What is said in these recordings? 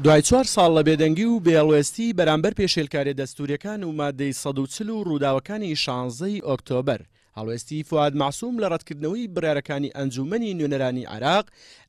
دوای چوار ساڵ لە بێدەنگی و بێڵوێستی بەرامبەر پێشێلکاریە دەستوریەکان و مادەی سەد و چل و ڕووداوەکانی شانزە ی ئۆکتۆبەر، هەڵوێستی فوئاد مەعسوم لە ڕەتکردنەوەی بڕیارەکانی ئەنجوومەنی نوێنەرانی عێراق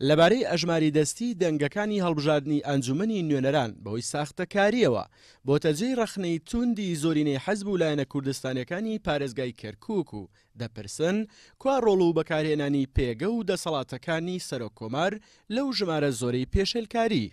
لەبارەی ئەژماری دەستی دەنگەکانی هەڵبژاردنی ئەنجوومەنی نوێنەران بەهۆی ساختەکاریەوە بۆتە جێی ڕەخنەی تووندی زۆرینەی حزب و لایەنە کوردستانیەکانی پارێزگای کەرکوک و دەپرسن، کوا ڕۆڵ و بەکارهێنانی پێگە و دەسەڵاتەکانی سەرۆک کۆمار لەو ژمارە زۆرەی پێشێلکاری؟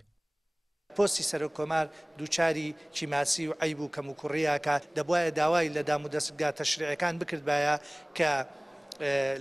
پۆستی سەرۆک کۆمار دووچاری کیماسی و عەیب و کەموکوڕی ئەکات، دەبوایە داوای لە دامودەستگا تەشریعیەکان بکردبایە کە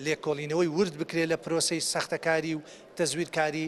لێکۆڵینەوەی ورد بکرێت لە پرۆسەی سەختەکاری و تەزویرکاری،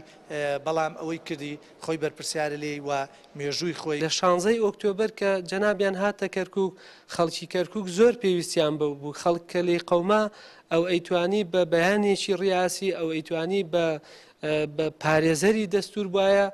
بەڵام ئەوەی کردی خۆی بەرپرسیارە لێی و مێژووی خۆی. لە شانزەی ئۆکتۆبەر کە جەنابیان هاتە کەرکوک خەڵکی کەرکوک زۆر پێویستیان بەو بوو خەڵک کە لێیقەوما ئەو ئەیتوانی بە بەیانێکی ڕیاسی ئەو ئەیتوانی بە بە پارێزەری دەستور بوایە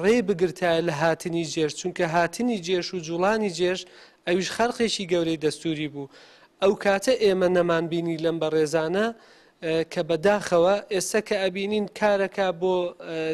ڕێی بگرتایە لە هاتنی جێش چونکە هاتنی جێش و جوڵانی جێش ئەویش خەرقێکی گەورەی دەستوری بوو ئەو کاتە ئێمە نەمان بینی لەم بەڕێزانە کە بە داخەوە ئێستا کە ئەبینین کارەکە بۆ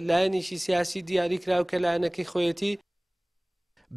لایەنێکی سیاسی دیاری کراو کە لایەنەکەی خۆیەتی.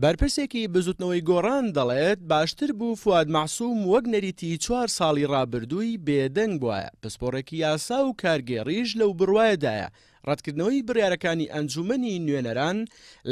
بەرپرسێکی بزوتنەوەی گۆڕان دەڵێت، باشتر بوو فواد مەعسوم وەک نەریتی چوار ساڵی رابردووی بێدەنگ بوایە، پسپۆڕێکی یاسا و کارگێڕیش لەو بڕوایەدایە رەتکردنەوەی بڕیارەکانی ئەنجومەنی نوێنەران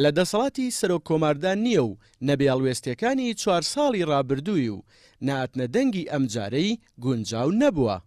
لە دەسەڵاتی سەرۆک کۆماردا نییە و نەبێڵوێستێکانی چوار ساڵی ڕابردووی و ناتنە دەنگی ئەمجارەی گونجاو نەبووە.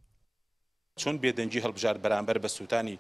چون بێدەنگی هەڵبژارد بەرامبەر بە سووتانی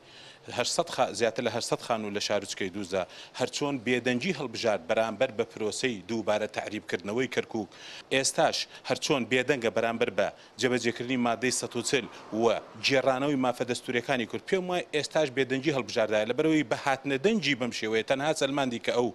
هەشت سەد خا زیاتر لە هەشت سەد خانوو لە شاروچکەی دووزە، هەرچۆن بێدەنگی هەڵبژارد بەرامبەر بە پرۆسەی دووبارە تەعریبکردنەوەی کەرکووک، ئێستاش هەرچۆن بێدەنگە بەرامبەر بە جێبەجێکردنی ماددەی سەد و چل و گێڕانەوەی مافە دەستوورییەکانی کورد، پێم وایە ئێستاش بێدەنگی هەڵبژاردایە، لەبەرئەوەی بە هاتنە دەنگی بەم شێوەیە تەنها سەلماندی کە ئەو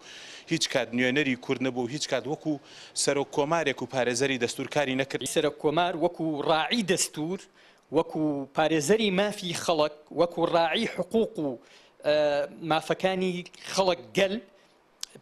هیچ کات نوێنەری کورد نەبووە و هیچ کات وەکو سەرۆک کۆمارێک و پارێزەری دەستوور کاری نەکردووە. سەرۆک کۆمار وەکو ڕاعی دەستوور، وەکو پارێزەری مافی خەڵک، وەکو ڕاعی حقوق و مافەکانی خەڵک، گەل،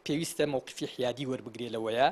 پێویستە مووقفی حیادی وەربگرێ لەوەیە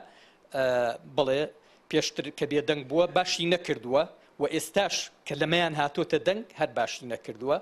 بڵێ پێشتر کە بێدەنگ بووە باشی نەکردووە و ئێستاش کە لەمەیان هاتۆتە دەنگ هەر باشی نەکردووە.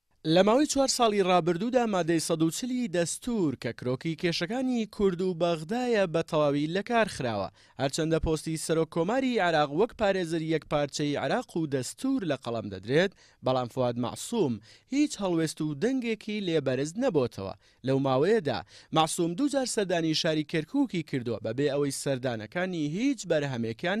لە ماوەی چوار ساڵی ڕابردوودا مادەی سەد و چل ی دەستوور کە کرۆکی کێشەکانی کورد و بەغدایە بە تەواوی لەکار خراوە، هەرچەندە پۆستی سەرۆک کۆماری عێراق وەک پارێزەری یەک پارچەی عێراق و دەستوور لە قەڵەم دەدرێت، بەڵام فواد مەعسووم هیچ هەڵوێست و دەنگێکی لێ بەرز نەبۆتەوە، لەو ماوەیەدا مەعسوم دوو جار سەردانی شاری کەرکووکی کردووە بەبێ ئەوەی سەردانەکانی هیچ بەرهەمێکیان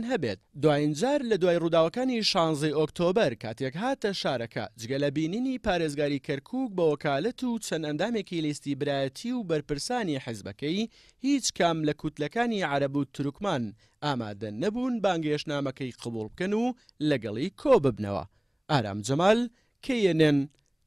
هەبێت، دواین جار لە دوای ڕووداوەکانی شانزەی ئۆکتۆبەر کاتێک هاتە شارەکە، جگە لە بینینی پارێزگاری کەرکووک بە وەکالەت و چەند ئەندامێکی لیستی برایەتی و بەرپرسانی حزبەکەی، هیچ کام لە کوتلەکانی عەرەب و تورکمان ئامادە نەبوون بانگهێشتنامەکەی قبووڵ بکەن و لەگەڵی کۆببنەوە. ئارام جەمال، Kenen،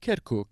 کەرکووک.